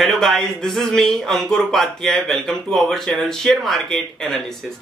Hello guys this is me Ankur Upadhyay welcome to our channel share market analysis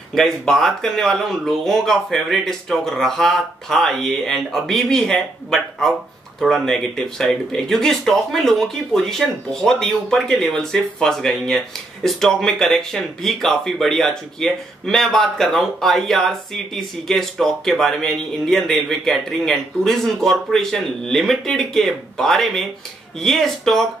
guys बात करने वाला हूँ, लोगों का फेवरेट स्टॉक रहा था ये एंड अभी भी है बट अब थोड़ा नेगेटिव साइड पे क्योंकि स्टॉक में लोगों की पोजीशन बहुत ही ऊपर के लेवल से फंस गई है। स्टॉक में करेक्शन भी काफ़ी बड़ी आ चुकी है। मैं बात कर रहा हूँ आईआरसीटीसी के स्टॉक के बारे में, यानी Indian Railway Catering and Tourism Corporation Limited के बारे में। ये स्टॉक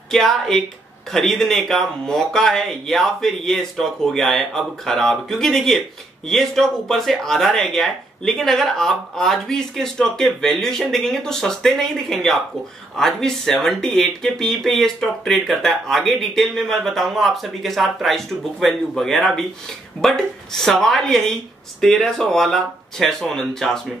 क्या एक खरीदने का मौका है या फिर ये स्टॉक हो गया है अब खराब? क्योंकि देखिए, ये स्टॉक ऊपर से आधा रह गया है, लेकिन अगर आप आज भी इसके स्टॉक के वैल्यूएशन देखेंगे तो सस्ते नहीं दिखेंगे आपको। आज भी 78 के पी पे ये स्टॉक ट्रेड करता है। आगे डिटेल में मैं बताऊँगा आप सभी के साथ प्राइस टू बुक वैल्यू वगैरह भी। बट सवाल यही, तेरह सौ वाला छह सौ उनचास में,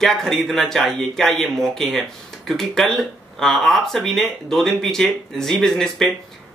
क्या खरीदना चाहिए? क्या ये मौके हैं? क्योंकि कल आप सभी ने दो दिन पीछे जी बिज़नेस पे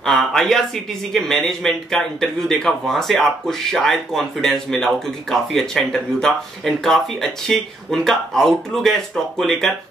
आईआरसीटीसी के मैनेजमेंट का इंटरव्यू देखा वहाँ से आपको शायद कॉन्फिडेंस मिला हो क्योंकि काफ़ी अच्छा इंटरव्यू था एंड काफ़ी अच्छी उनका आउटलुक है स्टॉक को लेकर।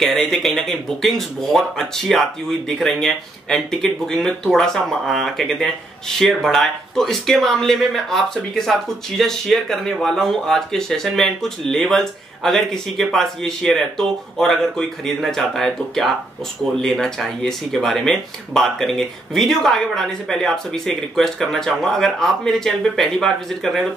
कह रहे थे कहीं ना कहीं बुकिंग्स बहुत अच्छी आती हुई दिख रही हैं एंड टिकट बुकिंग में थोड़ा सा आ, क्या कहते हैं शेयर बढ़ा है। तो इसके मामले में मैं आप सभी के साथ कुछ चीज़ें शेयर करने वाला हूँ आज के सेशन में एंड कुछ लेवल्स अगर किसी के पास ये शेयर है तो और अगर कोई खरीदना चाहता है तो क्या उसको लेना चाहिए? इसी के बारे में बात करेंगे। वीडियो को आगे बढ़ाने से पहले आप सभी से एक रिक्वेस्ट करना चाहूँगा। अगर आप मेरे चैनल पर पहली बार विज़िट कर रहे हैं तो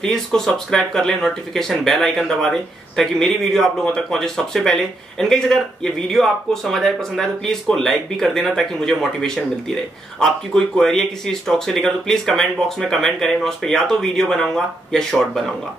प्लीज़ को सब्सक्राइब कर ले नोटिफिकेशन बेल आइकन दबा दे, ताकि मेरी वीडियो आप लोगों तक पहुँचे सबसे पहले। कहीं अगर ये वीडियो आपको समझ आए, पसंद आए तो प्लीज़ को लाइक भी कर देना, ताकि मुझे मोटिवेशन मिलती रहे। आपकी कोई क्वेरी है किसी स्टॉक से लेकर तो प्लीज़ कमेंट बॉक्स में कमेंट करें। मैं उस पर या तो वीडियो बनाऊँगा, या शॉर्ट बनाऊँगा।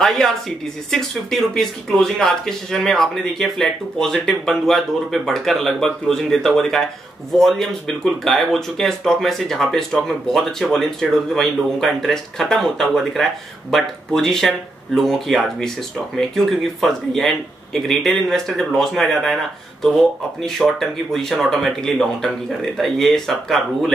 आईआरसीटीसी सिक्स फिफ्टी रुपीज़ की क्लोजिंग आज के सेशन में आपने देखिए फ्लैट टू पॉजिटिव बंद हुआ है, दो रुपए बढ़कर लगभग क्लोजिंग देता हुआ दिखा है। वॉल्यूम्स बिल्कुल गायब हो चुके हैं स्टॉक में से, जहाँ पे स्टॉक में बहुत अच्छे वॉल्यूम्स ट्रेड होते थे, वहीं लोगों का इंटरेस्ट खत्म होता हुआ दिख रहा है। बट पोजिशन लोगों की आज भी इस स्टॉक में क्यों? क्योंकि फंस गई है। एंड एक रिटेल इन्वेस्टर जब लॉस में आ जाता है ना तो वो अपनी शॉर्ट टर्म की पोजीशन ऑटोमेटिकली लॉन्ग टर्म की कर देता है। ये सबका रूल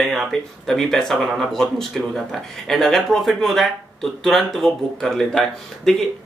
है यहाँ पे। तभी पैसा बनाना बहुत मुश्किल हो जाता है। एंड अगर प्रॉफिट में होता है तो तुरंत वो बुक कर लेता है। देखिए,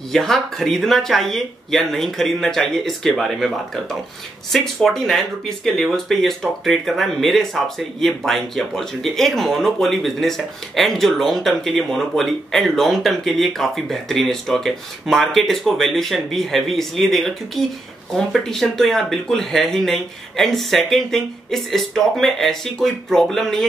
यहाँ खरीदना चाहिए या नहीं खरीदना चाहिए, इसके बारे में बात करता हूँ। सिक्स फोर्टी नाइन रुपीज़ के लेवल्स पे ये स्टॉक ट्रेड करना है। मेरे हिसाब से ये बाइंग की अपॉर्चुनिटी एक मोनोपोली बिज़नेस है एंड जो लॉन्ग टर्म के लिए मोनोपोली एंड लॉन्ग टर्म के लिए काफ़ी बेहतरीन स्टॉक है। मार्केट इसको वैल्यूएशन भी हैवी इसलिए देगा क्योंकि कंपटीशन तो यहाँ बिल्कुल है ही नहीं। एंड सेकेंड थिंग इस स्टॉक में ऐसी कोई प्रॉब्लम नहीं है,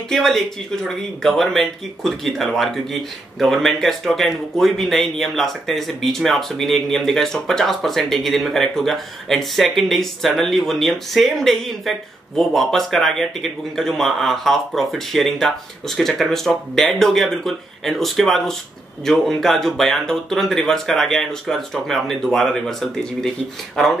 केवल एक चीज़ को छोड़ के गवर्नमेंट की खुद की तलवार, क्योंकि गवर्नमेंट का स्टॉक है एंड वो कोई भी नए नियम ला सकते हैं। जैसे बीच में आप सभी ने एक नियम देखा स्टॉक पचास परसेंट एक ही दिन में करेक्ट हो गया। एंड सेकेंड डे सडनली वो नियम सेम डे ही इनफैक्ट वो वापस करा गया। टिकट बुकिंग का जो हाफ़ प्रॉफिट शेयरिंग था, उसके चक्कर में स्टॉक डेड हो गया बिल्कुल। एंड उसके बाद उस जो उनका जो बयान था, वो तुरंत रिवर्स करा गया एंड उसके बाद स्टॉक में आपने दोबारा रिवर्सल तेज़ी भी देखी। अराउंड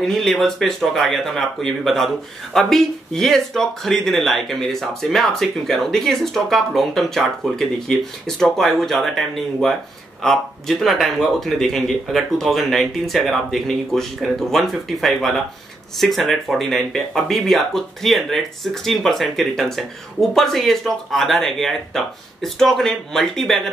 इन्हीं लेवल्स पे स्टॉक आ गया था, मैं आपको ये भी बता दूँ। अभी ये स्टॉक खरीदने लायक है मेरे हिसाब से। मैं आपसे क्यों कह रहा हूँ? देखिए, इस स्टॉक का आप लॉन्ग टर्म चार्ट खोल के देखिए। स्टॉक को आए हुए ज़्यादा टाइम नहीं हुआ है। आप जितना टाइम हुआ उतने देखेंगे। अगर 2019 से अगर आप देखने की कोशिश करें तो 155 वाला 649 पे अभी भी आपको 316 परसेंट के रिटर्न्स हैं। ऊपर से ये स्टॉक आधा रह गया है तब। स्टॉक ने मल्टी बैगर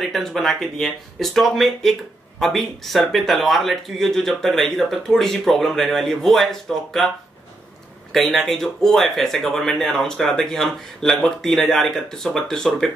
रिटर्न्स बना के दिए हैं। स्टॉक में एक अभी सर पे तलवार लटकी हुई है, जो जब तक रहेगी तब तक थोड़ी सी प्रॉब्लम रहने वाली है। वो है स्टॉक का कहीं ना कहीं जो ओ एफ़ एस है। गवर्नमेंट ने अनाउंस करा था कि हम लगभग तीन हज़ार इकतीस सौ बत्तीस सौ रुपए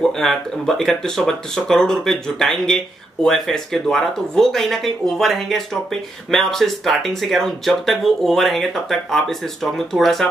इकतीस सौ बत्तीस सौ करोड़ रुपए जुटाएँगे। ओएफएस के द्वारा तो वो कहीं ना कहीं ओवर रहेंगे स्टॉक पे। मैं आपसे स्टार्टिंग से कह रहा हूँ, जब तक वो ओवर रहेंगे, तब तक आप इस स्टॉक में थोड़ा सा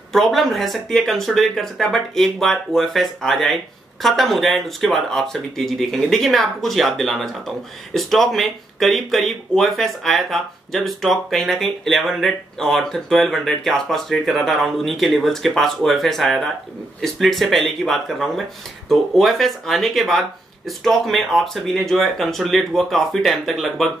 प्रॉब्लम रह सकती है कंसिडरेट कर सकता है। बट एक बार ओएफएस आ जाए, खत्म हो जाए, उसके बाद आप सभी तेज़ी देखेंगे। देखिए, मैं आपको कुछ याद दिलाना चाहता हूँ। स्टॉक में करीब करीब ओएफएस आया था, जब स्टॉक कहीं ना कहीं 1100 और 1200 के आसपास ट्रेड कर रहा था अराउंड उन्हीं के लेवल्स के पास ओएफएस आया था। स्प्लिट से पहले की बात कर रहा हूँ मैं। तो ओएफएस आने के बाद स्टॉक में आप सभी ने जो है कंसोलिडेट हुआ काफ़ी टाइम तक, लगभग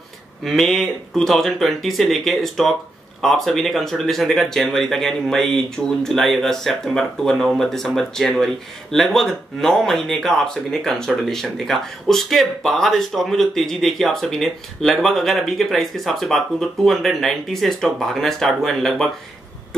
मई 2020 से लेके स्टॉक आप सभी ने कंसोलिडेशन देखा जनवरी तक, यानी मई, जून, जुलाई, अगस्त, सितंबर, अक्टूबर, नवंबर, दिसंबर, जनवरी, लगभग नौ महीने का आप सभी ने कंसोलिडेशन देखा। उसके बाद स्टॉक में जो तेज़ी देखी आप सभी ने, लगभग अगर अभी के प्राइस के हिसाब से बात करूँ तो 290 से स्टॉक भागना स्टार्ट हुआ एंड लगभग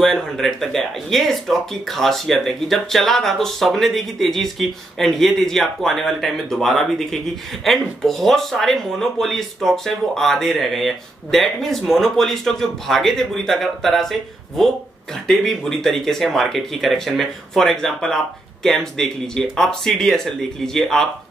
1200 तक गया। ये स्टॉक की खासियत है कि जब चला था तो सबने देखी तेज़ी इसकी एंड ये तेज़ी आपको आने वाले टाइम में दोबारा भी दिखेगी। एंड बहुत सारे मोनोपोली स्टॉक्स हैं, वो आधे रह गए हैं। दैट मीन्स मोनोपोली स्टॉक जो भागे थे बुरी तरह से, वो घटे भी बुरी तरीके से मार्केट की करेक्शन में। फॉर एग्ज़ाम्पल आप कैम्स देख लीजिए, आप सीडीएसएल देख लीजिए, आप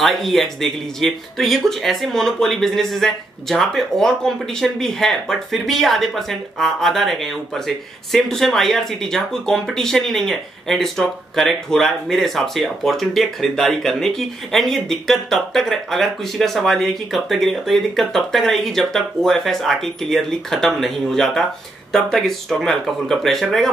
आईईएक्स देख लीजिए। तो ये कुछ ऐसे मोनोपोली बिजनेसेस हैं, जहाँ पे और कंपटीशन भी है बट फिर भी ये आधे परसेंट आधा रह गए हैं ऊपर से। सेम टू सेम आईआरसीटी जहाँ कोई कंपटीशन ही नहीं है। एंड स्टॉक करेक्ट हो रहा है, मेरे हिसाब से अपॉर्चुनिटी है खरीदारी करने की। एंड ये दिक्कत तब तक अगर किसी का सवाल ये कि कब तक गिरेगा तो ये दिक्कत तब तक रहेगी जब तक OFS आके क्लियरली खत्म नहीं हो जाता। तब तक इस स्टॉक में हल्का फुल्का प्रेशर रहेगा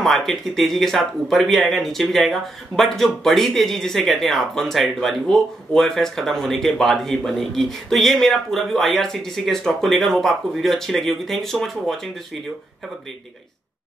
मार्केट की तेज़ी के साथ ऊपर भी आएगा, नीचे भी जाएगा बट जो बड़ी तेज़ी जिसे कहते हैं आप वन साइडेड वाली, वो ओएफएस खत्म होने के बाद ही बनेगी। तो ये मेरा पूरा व्यू आईआरसीटीसी के स्टॉक को लेकर होप आपको वीडियो अच्छी लगी होगी। Thank you so much for watching this video have a great day guys